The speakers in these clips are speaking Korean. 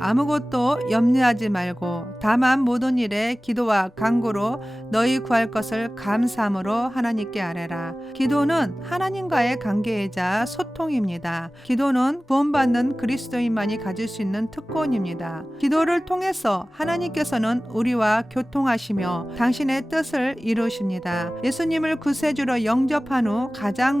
아무것도 염려하지 말고 다만 모든 일에 기도와 간구로 너희 구할 것을 감사함으로 하나님께 아뢰라. 기도는 하나님과의 관계이자 소통입니다. 기도는 구원받는 그리스도인만이 가질 수 있는 특권입니다. 기도를 통해서 하나님께서는 우리와 교통하시며 당신의 뜻을 이루십니다. 예수님을 구세주로 영접한 후 가장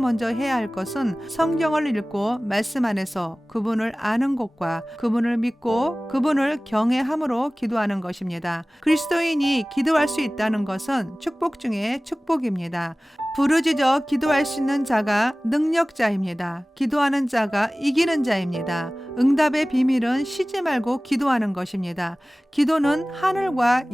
먼저 해야 할 것은 성경을 읽고 말씀 안에서 그분을 아는 것과 그분을 믿고 그분을 경외함으로 기도하는 것입니다. 그리스도인이 기도할 수 있다는 것은 축복 중에 축복입니다. 부르짖어 기도할 수 있는 자가 능력자입니다. 기도하는 자가 이기는 자입니다. 응답의 비밀은 쉬지 말고 기도하는 것입니다. 기도는 하늘과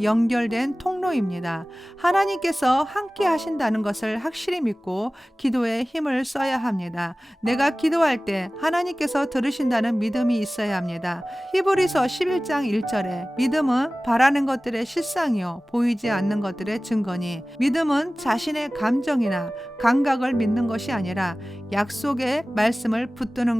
연결된 통로입니다. 하나님께서 함께 하신다는 것을 확실히 믿고 기도에 힘을 써야 합니다. 내가 기도할 때 하나님께서 들으신다는 믿음이 있어야 합니다. 히브리서 11장 1절에 믿음은 바라는 것들의 실상이요 보이지 않는 것들의 증거니 믿음은 자신의 감정이 나 감각을 믿는 것이 아니라 약속의 말씀을 붙드는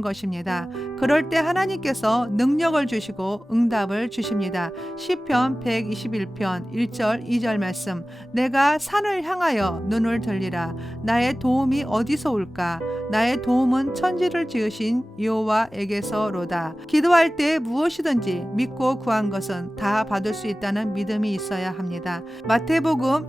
것입니다. 그럴 때 하나님께서 능력을 주시고 응답을 주십니다. 시편 121편 1절 2절 말씀 내가 산을 향하여 눈을 들리라 나의 도움이 어디서 올까 나의 도움은 천지를 지으신 여호와에게서로다. 기도할 때 무엇이든지 믿고 구한 것은 다 받을 수 있다는 믿음이 있어야 합니다. 마태복음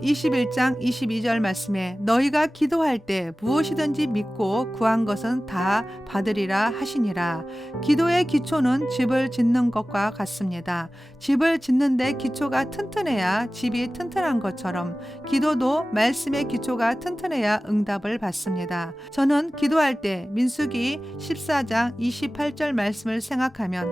21장 22절 말씀에 너희 가 기도할 때 무엇이든지 믿고 구한 것은 다 받으리라 하시니라. 기도의 기초는 집을 짓는 것과 같습니다. 집을 짓는데 기초가 튼튼해야 집이 튼튼한 것처럼 기도도 말씀의 기초가 튼튼해야 응답을 받습니다. 저는 기도할 때 민수기 14장 28절 말씀을 생각하면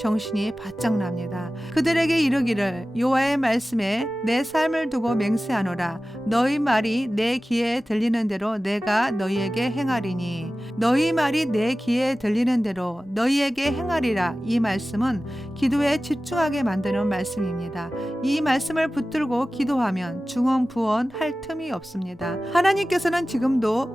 정신이 바짝 납니다. 그들에게 이르기를 여호와의 말씀에 내 삶을 두고 맹세하노라 너희 말이 내 귀에 들리 는 대로 내가 너희에게 행하리니 너희 말이 내 귀에 들리는 대로 너희에게 행하리라 이 말씀은 기도에 집중하게 만드는 말씀입니다. 이 말씀을 붙들고 기도하면 중언부언 할 틈이 없습니다. 하나님께서는 지금도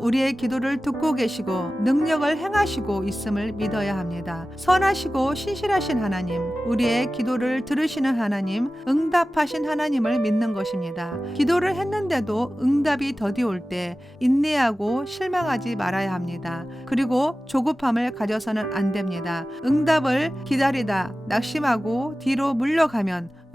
우리의 기도를 듣고 계시고 능력을 행하시고 있음을 믿어야 합니다. 선하시고 신실하신 하나님, 우리의 기도를 들으시는 하나님, 응답하신 하나님을 믿는 것입니다. 기도를 했는데도 응답이 더디 올 때 인내하고 실망하지 말아야 합니다. 그리고 조급함을 가져서는 안 됩니다. 응답을 기다리다 낙심하고 뒤로 물러가면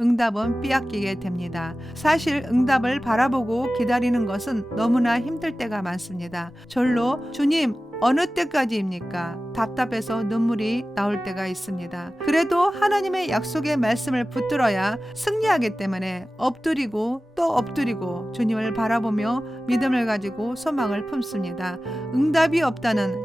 응답은 빼앗기게 됩니다. 사실 응답을 바라보고 기다리는 것은 너무나 힘들 때가 많습니다. 절로 주님 어느 때까지입니까? 답답해서 눈물이 나올 때가 있습니다. 그래도 하나님의 약속의 말씀을 붙들어야 승리하기 때문에 엎드리고 또 엎드리고 주님을 바라보며 믿음을 가지고 소망을 품습니다. 응답이 없다는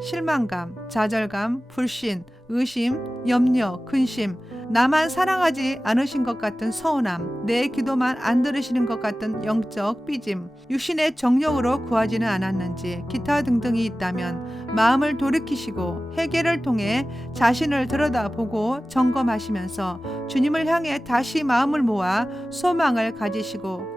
실망감, 좌절감, 불신, 의심, 염려, 근심, 나만 사랑하지 않으신 것 같은 서운함, 내 기도만 안 들으시는 것 같은 영적 삐짐, 육신의 정력으로 구하지는 않았는지 기타 등등이 있다면 마음을 돌이키시고 회개를 통해 자신을 들여다보고 점검하시면서 주님을 향해 다시 마음을 모아 소망을 가지시고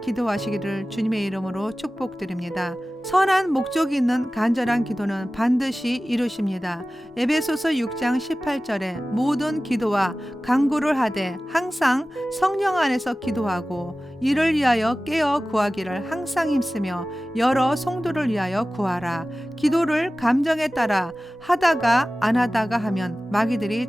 기도하시기를 주님의 이름으로 축복드립니다. 선한 목적이 있는 간절한 기도는 반드시 이루십니다. 에베소서 6장 18절에 모든 기도와 간구를 하되 항상 성령 안에서 기도하고 이를 위하여 깨어 구하기를 항상 힘쓰며 여러 성도를 위하여 구하라. 기도를 감정에 따라 하다가 안 하다가 하면 마귀들이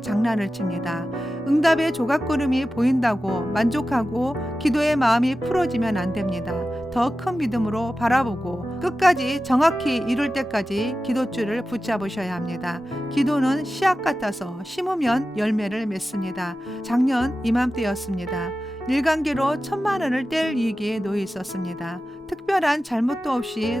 장난을 칩니다. 응답의 조각 구름이 보인다고 만족하고 기도의 마음이 풀어지면 안 됩니다. 더 큰 믿음으로 바라보고 끝까지 정확히 이룰 때까지 기도줄을 붙잡으셔야 합니다. 기도는 씨앗 같아서 심으면 열매를 맺습니다. 작년 이맘때였습니다. 일관계로 천만 원을 뗄 위기에 놓여 있었습니다. 특별한 잘못도 없이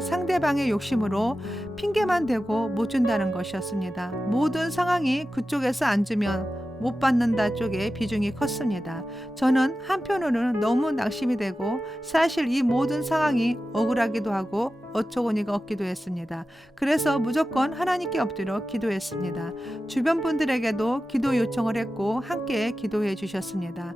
상대방의 욕심으로 핑계만 대고 못 준다는 것이었습니다. 모든 상황이 그쪽에서 안 주면 못 받는다 쪽에 비중이 컸습니다. 저는 한편으로는 너무 낙심이 되고 사실 이 모든 상황이 억울하기도 하고 어처구니가 없기도 했습니다. 그래서 무조건 하나님께 엎드려 기도했습니다. 주변 분들에게도 기도 요청을 했고 함께 기도해 주셨습니다.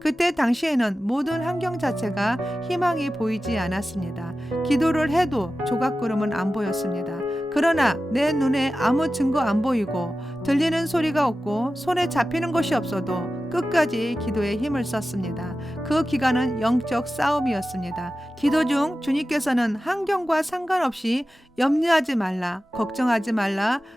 그때 당시에는 모든 환경 자체가 희망이 보이지 않았습니다. 기도를 해도 조각구름은 안 보였습니다. 그러나 내 눈에 아무 증거 안 보이고 들리는 소리가 없고 손에 잡히는 것이 없어도 끝까지 기도에 힘을 썼습니다. 그 기간은 영적 싸움이었습니다. 기도 중 주님께서는 환경과 상관없이 염려하지 말라, 걱정하지 말라,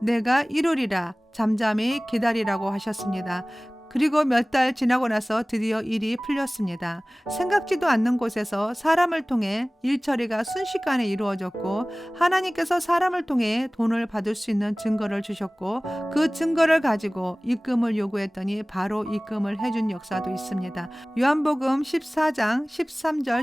내가 이루리라, 잠잠히 기다리라고 하셨습니다. 그리고 몇 달 지나고 나서 드디어 일이 풀렸습니다. 생각지도 않는 곳에서 사람을 통해 일 처리가 순식간에 이루어졌고 하나님께서 사람을 통해 돈을 받을 수 있는 증거를 주셨고 그 증거를 가지고 입금을 요구했더니 바로 입금을 해준 역사도 있습니다. 요한복음 14장 13절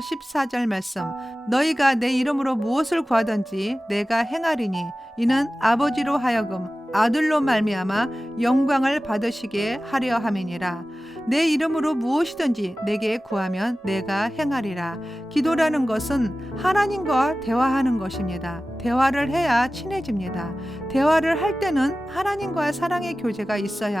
14절 말씀 너희가 내 이름으로 무엇을 구하든지 내가 행하리니 이는 아버지로 하여금 아들로 말미암아 영광을 받으시게 하려 함이니라. 내 이름으로 무엇이든지 내게 구하면 내가 행하리라. 기도라는 것은 하나님과 대화하는 것입니다. 대화를 해야 친해집니다. 대화를 할 때는 하나님과의 사랑의 교제가 있어야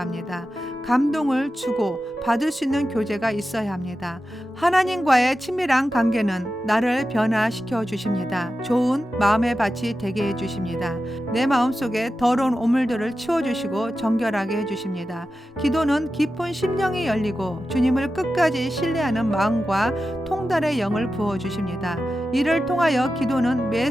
합니다. 감동을 주고 받을 수 있는 교제가 있어야 합니다. 하나님과의 친밀한 관계는 나를 변화시켜 주십니다. 좋은 마음의 밭이 되게 해 주십니다. 내 마음속에 더러운 오물들을 치워 주시고 정결하게 해 주십니다. 기도는 깊은 심령이 열리고 주님을 끝까지 신뢰하는 마음과 통달의 영을 부어 주십니다. 이를 통하여 기도는 매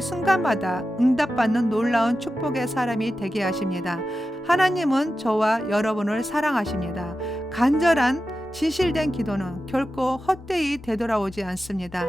순간마다 응답받는 놀라운 축복의 사람이 되게 하십니다. 하나님은 저와 여러분을 사랑하십니다. 간절한 진실된 기도는 결코 헛되이 되돌아오지 않습니다.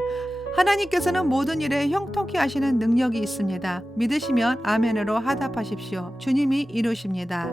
하나님께서는 모든 일에 형통케 하시는 능력이 있습니다. 믿으시면 아멘으로 하답하십시오. 주님이 이루십니다.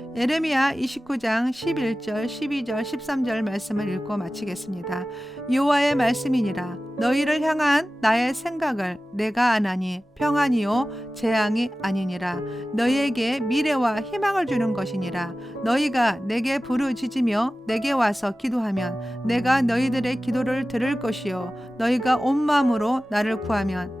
에레미야 29장 11절, 12절, 13절 말씀을 읽고 마치겠습니다. 여호와의 말씀이니라. 너희를 향한 나의 생각을 내가 아나니 평안이요 재앙이 아니니라. 너희에게 미래와 희망을 주는 것이니라. 너희가 내게 부르짖으며 내게 와서 기도하면 내가 너희들의 기도를 들을 것이요. 너희가 온 마음으로 나를 구하면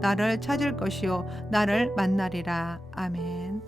나를 찾을 것이요. 나를 만나리라. 아멘.